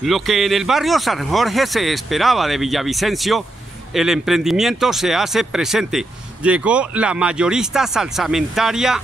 Lo que en el barrio San Jorge se esperaba de Villavicencio, el emprendimiento se hace presente. Llegó la mayorista salsamentaria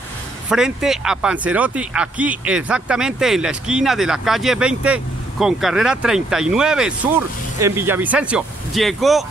frente a Panzerotti, aquí exactamente en la esquina de la calle 20 con carrera 39 Sur en Villavicencio. Llegó,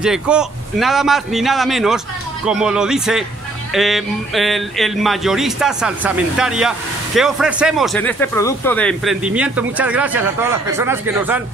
llegó nada más ni nada menos, como lo dice eh, el, el, mayorista salsamentaria ¿Qué ofrecemos en este producto de emprendimiento? Muchas gracias a todas las personas que nos han,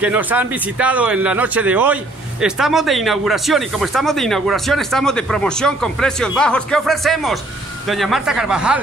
que nos han visitado en la noche de hoy. Estamos de inauguración y como estamos de inauguración, estamos de promoción con precios bajos. ¿Qué ofrecemos, doña Marta Carvajal?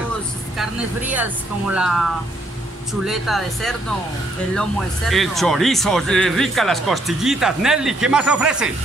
Carnes frías como la chuleta de cerdo, el lomo de cerdo. El chorizo, eh, rica, las costillitas. Nelly, ¿qué más ofrecen?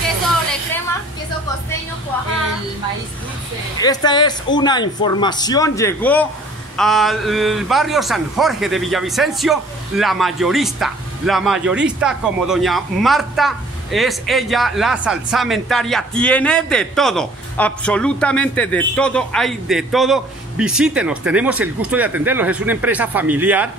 Queso doble crema, queso costeño, cuajada. El maíz dulce. Esta es una información, llegó al barrio San Jorge de Villavicencio, la mayorista. La mayorista, como doña Marta, es ella la salsamentaria, tiene de todo, absolutamente de todo, hay de todo. Visítenos, tenemos el gusto de atenderlos, es una empresa familiar.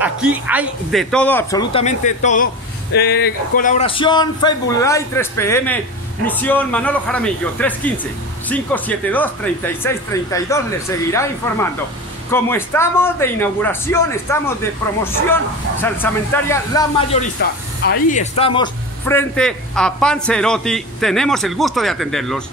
Aquí hay de todo, absolutamente todo. Eh, colaboración Facebook Live 3 pm, misión Manolo Jaramillo 315 572 3632 les seguirá informando. Como estamos de inauguración, estamos de promoción salsamentaria La Mayorista. Ahí estamos frente a Panzerotti. Tenemos el gusto de atenderlos.